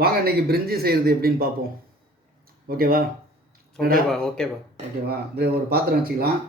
வாங்க இன்னைக்கு பிரிஞ்சி செய்கிறது எப்படின்னு பார்ப்போம். ஓகேவா? ஓகேப்பா ஓகேவா. இது ஒரு பாத்திரம் வச்சுக்கலாம்.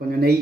கொஞ்சம் நெய்.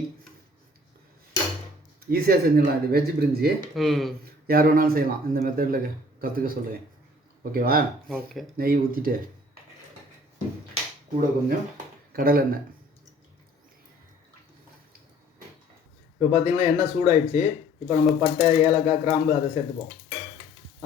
ஈஸியாக செஞ்சிடலாம். இது வெஜ் பிரிஞ்சி. யார் வேணாலும் செய்யலாம். இந்த மெத்தடில் கற்றுக்க சொல்லுவேன் ஓகேவா? ஓகே. நெய் ஊற்றிட்டு கூட கொஞ்சம் கடலெண்ணெய் இப்போ பார்த்தீங்கன்னா எண்ணெய் சூடாயிடுச்சு. இப்போ நம்ம பட்டை ஏலக்காய் கிராம்பு அதை சேர்த்துப்போம்.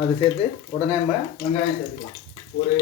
அது சேர்த்து உடனே நம்ம வெங்காயம் சேர்த்துக்கலாம். ஒரு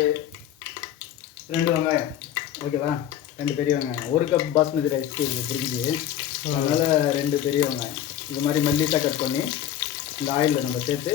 ரெண்டு வெங்காயம். ஓகேவா ரெண்டு பெரிய வெங்காயம். ஒரு கப் பாஸ்மதி ரைஸ்க்கு இது பிரிஞ்சு அதனால் ரெண்டு பெரிய வெங்காயம். இது மாதிரி மெல்லிசாக கட் பண்ணி இந்த ஆயிலில் நம்ம சேர்த்து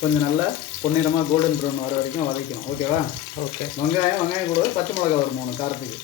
கொஞ்சம் நல்லா பொன்னிறமாக கோல்டன் ப்ரௌன் வர வரைக்கும் வதக்கணும். ஓகேவா ஓகே வெங்காயம் வெங்காயம் கூட பச்சை மிளகா ஒரு மூணு காரத்துக்கு.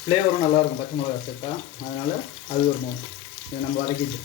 ஃப்ளேவரும் நல்லாயிருக்கும் பச்சை மிளகா சேர்த்தா. அதனால் அது ஒரு மூணு. இதை நம்ம வதக்கிச்சு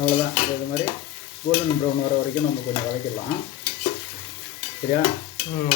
அவ்வளோதான் இது மாதிரி கோல்டன் ப்ரௌன் வர வரைக்கும் நம்ம கொஞ்சம் வதக்கிடலாம். சரியா?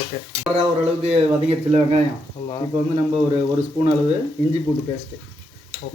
ஓகே ஓரளவுக்கு வதங்கிடுச்சுல வெங்காயம். இப்போ வந்து நம்ம ஒரு ஒரு ஸ்பூன் அளவு இஞ்சி பூட்டு பேஸ்ட்டு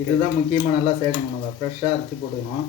இதுதான் முக்கியமாக நல்லா சேர்க்கணும் நம்ம. ஃப்ரெஷ்ஷாக அரைச்சி போட்டுக்கணும்.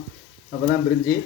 அப்போ தான் பிரிஞ்சி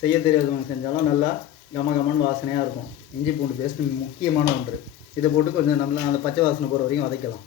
செய்ய தெரியாதவங்க செஞ்சாலும் நல்லா கம கமன்னு வாசனையாக இருக்கும். இஞ்சி பூண்டு பேஸ்ட் முக்கியமான ஒன்று. இதை போட்டு கொஞ்சம் நல்லா அந்த பச்சை வாசனை போகிற வரைக்கும் வதக்கலாம்.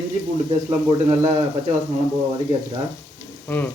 இஞ்சி பூண்டு பேஸ்ட்லாம் போட்டு நல்லா பச்சை வாசனைலாம் போ வதக்கி வச்சுட்டா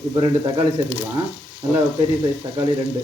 இப்போ ரெண்டு தக்காளி சேர்த்துக்கலாம். நல்லா பெரிய சைஸ் தக்காளி ரெண்டு.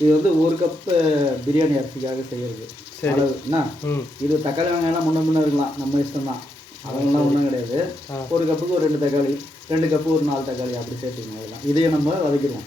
இது வந்து ஒரு கப்பு பிரியாணி அரிசிக்காக செய்கிறது. அளவு. என்ன? இது தக்காளி வெங்காயம்லாம் முன்ன முன்ன இருக்கலாம். நம்ம இஷ்டம் தான் அதெல்லாம் ஒன்றும் கிடையாது. ஒரு கப்புக்கு ஒரு ரெண்டு தக்காளி ரெண்டு கப்பு ஒரு நாலு தக்காளி அப்படி சேர்த்துக்கணும் அதெல்லாம் இதையும் நம்ம வதக்கிடுவோம்.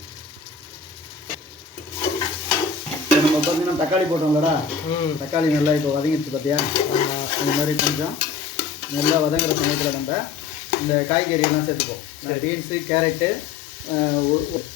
நம்ம பார்த்தீங்கன்னா தக்காளி போட்டோம்லடா. தக்காளி நல்லா இப்போ வதங்கிடுச்சு பார்த்தியா இந்த மாதிரி கொஞ்சம் நல்லா வதங்குற சமயத்தில் நம்ம இந்த காய்கறியெல்லாம் சேர்த்துப்போம் பீன்ஸு கேரட்டு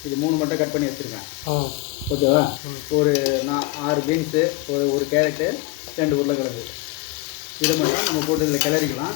இது மூணு மட்டும் கட் பண்ணி வச்சுருக்கேன். ஓகேவா? ஒரு நான் ஆறு பீன்ஸு ஒரு ஒரு கேரட்டு ரெண்டு உருளைக்கிழங்கு. இதை மட்டும் நம்ம போட்டு இதில் கிளறிக்கலாம்.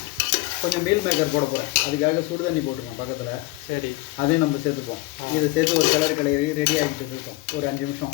கொஞ்சம் மீல் மேக்கர் போட போகிறேன் அதுக்காக சுடு தண்ணி போட்டுருக்கேன் பக்கத்தில். சரி. அதையும் நம்ம சேர்த்துப்போம். இதை சேர்த்து ஒரு கிளறி கிளறி ரெடி ஆகிட்டு இருக்கோம் ஒரு அஞ்சு நிமிஷம்.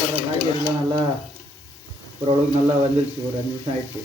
அப்புறம் காய்கறிலாம் நல்லா ஓரளவுக்கு நல்லா வந்துருச்சு. ஒரு அஞ்சு நிமிஷம் ஆயிடுச்சு.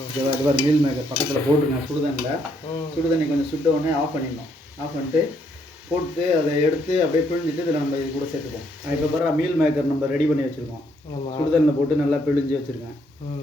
ஓகேவா இது மாதிரி மீல் மேக்கர் பக்கத்தில் போட்டுருங்க சுடு தண்ணியில் ம். சுடு தண்ணி கொஞ்சம் சுட்ட உடனே ஆஃப் பண்ணிடணும். ஆஃப் பண்ணிட்டு போட்டு அதை எடுத்து அப்படியே பிழிஞ்சிட்டு இதில் நம்ம இது கூட சேர்த்துப்போம். இப்போ பாரு மீல் மேக்கர் நம்ம ரெடி பண்ணி வச்சுருக்கோம். ஆமாம் சுடு தண்ணியில் போட்டு நல்லா பிழிஞ்சு வச்சுருக்கேன்.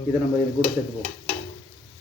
இதை நம்ம இது கூட சேர்த்துப்போம்.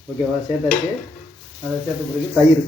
ஓகேவா சேர்த்தாச்சு. அதை சேர்த்த பிறகு தயிர்.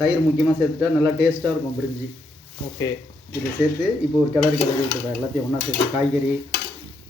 தயிர் முக்கியமாக சேர்த்துட்டா நல்லா டேஸ்ட்டாக இருக்கும் பிரிஞ்சி. ஓகே. இதை சேர்த்து இப்போ ஒரு கிளறி கிளறி விட்டுருக்கேன் எல்லாத்தையும் ஒன்றா சேர்த்து காய்கறி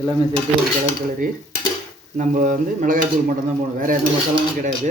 எல்லாமே சேர்த்து ஒரு கிளறி கிளறி நம்ம வந்து மிளகாய்த்தூள் மட்டும்தான் போடணும். வேறு எந்த மசாலாவும் கிடையாது.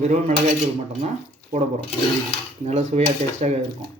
வெறும் மிளகாய்த்தூள் மட்டும்தான் போட போகிறோம் நல்லா சுவையாக டேஸ்ட்டாக இருக்கும்.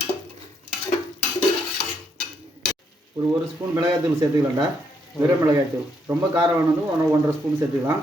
ஒரு ஒரு ஸ்பூன் மிளகாய்த்தூள் சேர்த்துக்கலாம்டா. வெறும் மிளகாய்த்தூள் ரொம்ப காரம் வேணும் ஒன்று ஒன்றரை ஸ்பூன் சேர்த்துக்கலாம்.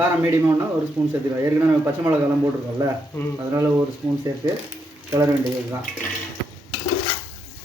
காரம் மீடியமாக வேணா ஒரு ஸ்பூன் சேர்த்துக்கலாம். ஏற்கனவே நம்ம பச்சை மிளகாலாம் போட்டிருக்கோம்ல. அதனால் ஒரு ஸ்பூன் சேர்த்து கிளற வேண்டியது தான்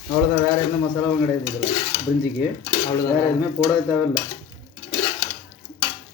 அவ்வளோதான் வேறு எந்த மசாலாவும் கிடையாது இதில் பிரிஞ்சிக்கு. அவ்வளோதான் வேறு எதுவுமே போட தேவையில்லை.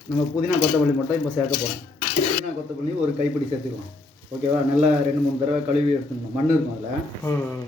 நம்ம புதினா கொத்தமல்லி மட்டும் இப்போ சேர்க்க போகிறோம் புதினா கொத்தமல்லி ஒரு கைப்பிடி சேர்த்துக்கலாம். ஓகேவா? நல்லா ரெண்டு மூணு தடவை கழுவி எடுத்துக்கணும். மண் இருக்கும் அதில்.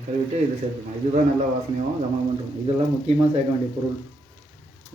கழுவிட்டு இதை சேர்த்துக்கணும் இதுதான் நல்லா வாசனையாகவும் கமகமாக இருக்கும் இதெல்லாம் முக்கியமாக சேர்க்க வேண்டிய பொருள்.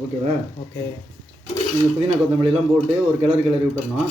ஓகேவா? ஓகே. நீங்கள் புதினா கொத்தமல்லிலாம் போட்டு ஒரு கிளறி கிளறி விட்டுறணும்.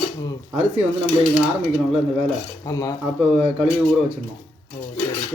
அரிசி வந்து நம்ம இது ஆரம்பிக்கிறோம்ல இந்த வேலை. ஆமாம் அப்போ கழுவி ஊற வச்சிடணும்.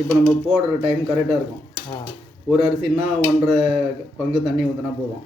இப்போ நம்ம போடுற டைம் கரெக்டாக இருக்கும். ஒரு அரிசின்னா ஒன்றரை பங்கு தண்ணி ஊற்றினா போதும்.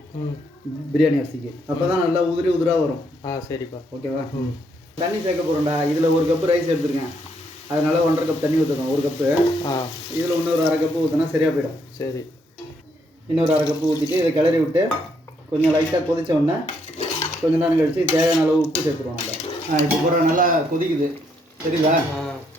பிரியாணி அரிசிக்கு. அப்போ தான் நல்லா உதிரி உதிராக வரும். ஆ சரிப்பா. ஓகேவா? ம். தண்ணி சேர்க்க போகிறோம்டா இதில் ஒரு கப்பு ரைஸ் எடுத்துருக்கேன். அதனால ஒன்றரை கப் தண்ணி ஊற்றணும் ஒரு கப்பு. ஆ. இதில் இன்னொரு அரை கப்பு ஊற்றினா சரியாக போயிடும். சரி. இன்னொரு அரை கப்பு ஊற்றிட்டு இதை கிளறி விட்டு கொஞ்சம் லைட்டாக கொதிச்ச உடனே கொஞ்ச நேரம் கழிச்சு தேவையான அளவு உப்பு சேர்த்துருவோம் நம்ம. ஆ இப்போ பூரா நல்லா கொதிக்குது. சரிங்களா?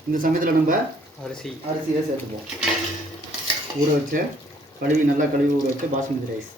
இந்த சமயத்தில் நம்ம அரிசி. அரிசியை சேர்த்துப்போம். ஊற வச்சு கழுவி நல்லா கழுவி ஊற வச்சு பாஸ்மதி ரைஸ்.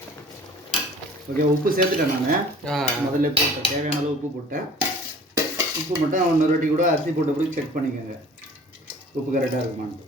ஓகே உப்பு சேர்த்துட்டேன் நான். முதல்ல போட்டேன். தேவையான அளவு உப்பு போட்டேன். உப்பு மட்டும் ஒன்று ரொட்டி கூட அரிசி போட்ட பிறகு செக் பண்ணிக்கோங்க. உப்பு கரெக்டாக இருக்குமான்னு.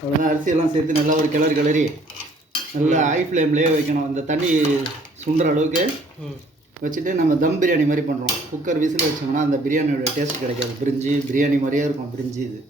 அவ்வளோதான் அரிசியெல்லாம் சேர்த்து நல்லா ஒரு கிளறி கிளறி நல்லா ஹை ஃப்ளேம்லேயே வைக்கணும். அந்த தண்ணி சுண்டுற அளவுக்கு வச்சுட்டு நம்ம தம் பிரியாணி மாதிரி பண்ணுறோம் குக்கர் விசில் வச்சோம்னா அந்த பிரியாணியோட டேஸ்ட் கிடைக்காது. பிரிஞ்சி பிரியாணி மாதிரியே இருக்கும். பிரிஞ்சி இது.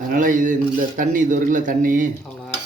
அதனால் இது இந்த தண்ணி இது இருக்குல்ல தண்ணி.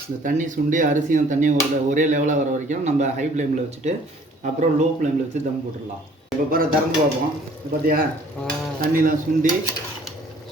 இந்த தண்ணி சுண்டி அரிசியும் தண்ணியும் ஒரு ஒரே லெவலாக வர வரைக்கும் நம்ம ஹை ஃப்ளேமில் வச்சுட்டு அப்புறம் லோ ஃப்ளேமில் வச்சு தம் போட்டுடலாம். இப்போ பாரு திறந்து பார்ப்போம். பார்த்தியா தண்ணிலாம் சுண்டி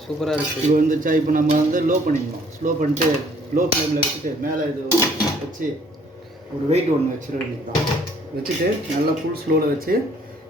சூப்பராக இருக்குது இப்போ வந்துச்சா? இப்போ நம்ம வந்து லோ பண்ணிக்கணும். ஸ்லோ பண்ணிட்டு லோ ஃப்ளேமில் வச்சுட்டு மேலே இது வச்சு ஒரு வெயிட் ஒன்று வச்சிட வேண்டியதுதான். வச்சுட்டு நல்லா ஃபுல் ஸ்லோவில் வச்சு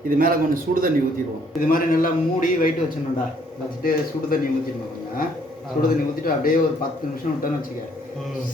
இது மேலே கொஞ்சம் சுடு தண்ணி ஊற்றிடுவோம் இது மாதிரி நல்லா மூடி வெயிட் வச்சிடணும்டா. வச்சுட்டு சுடு தண்ணி ஊற்றிடணும் கொஞ்சம். சுடு தண்ணி ஊற்றிட்டு அப்படியே ஒரு பத்து நிமிஷம் விட்டோன்னு வச்சுக்க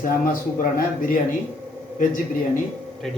செம சூப்பரான பிரியாணி வெஜ் பிரியாணி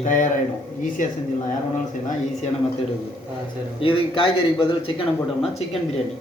தயாராகிடும் ஈஸியாக செஞ்சிடலாம். யார் வேணாலும் செய்யலாம். ஈஸியான மெத்தட் இது. ஆ சரி. இது காய்கறி பதில் சிக்கனை போட்டோம்னா சிக்கன் பிரியாணி.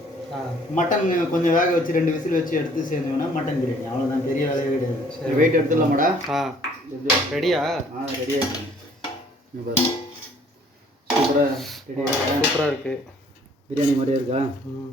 மட்டன் கொஞ்சம் வேக வச்சு ரெண்டு விசில் வச்சு எடுத்து செஞ்சோம்னா மட்டன் பிரியாணி. அவ்வளோதான் பெரிய வேலையே கிடையாது. வெயிட் எடுத்துடலாமாடா? ஆ. ரெடியா ஆ ரெடி ஆகிடுச்சு இங்க பாரு. சூப்பராக சூப்பராக இருக்கு. பிரியாணி மாதிரியே இருக்கா? ம்.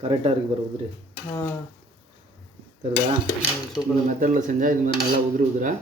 கரெக்டாக இருக்குது பாரு உதிரு. தெரியுதா? ம், சூப்பர். மெத்தடில் செஞ்சால் இது மாதிரி நல்லா உதிரு உதிரா.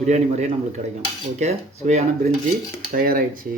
பிரியாணி மாதிரியே நம்மளுக்கு கிடைக்கும். ஓகே சுவையான பிரிஞ்சி தயாராகிடுச்சு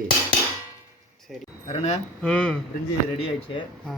சரி. அருணா ம். பிரிஞ்சி ரெடி ஆயிடுச்சு. ஆ.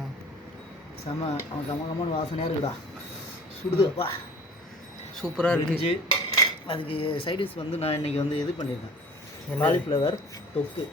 செம அவன் கம கமன்னு வாசனையாக இருக்குடா. சுடுது வா. சூப்பராக இருக்கு. பிரிஞ்சு அதுக்கு சைடிஷ் வந்து நான் இன்னைக்கு வந்து இது பண்ணியிருக்கேன் காலிஃப்ளவர் தொக்கு.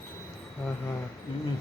ஆஹா. ம்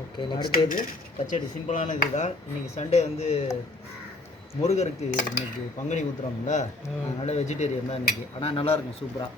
ஓகே நெக்ஸ்ட் அடுத்தது பச்சடி சிம்பிளான இதுதான். இன்னைக்கு சண்டே வந்து முருகருக்கு இன்னைக்கு பங்குனி ஊத்துறோம்ல. அதனால வெஜிடேரியன் தான் இன்னைக்கு. ஆனால் நல்லா இருக்கும் சூப்பராக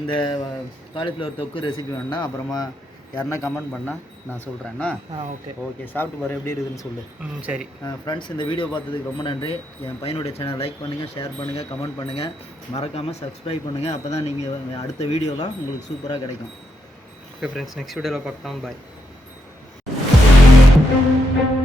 இந்த காலிஃப்ளவர் தொக்கு ரெசிபி வேணா அப்புறமா யாருன்னா கமெண்ட் பண்ணால் நான் சொல்கிறேன்னா ஓகே. ஓகே சாப்பிட்டு பாரு எப்படி இருக்குதுன்னு சொல்லு. ம் சரி. ஃப்ரெண்ட்ஸ் இந்த வீடியோ பார்த்ததுக்கு ரொம்ப நன்றி. என் பையனுடைய சேனல் லைக் பண்ணுங்கள் ஷேர் பண்ணுங்கள் கமெண்ட் பண்ணுங்கள் மறக்காமல் சப்ஸ்கிரைப் பண்ணுங்கள் அப்போ தான் நீங்கள் அடுத்த வீடியோலாம் உங்களுக்கு சூப்பராக கிடைக்கும். ஓகே ஃப்ரெண்ட்ஸ் நெக்ஸ்ட் வீடியோவில் பார்க்கலாம். பாய் Thank you.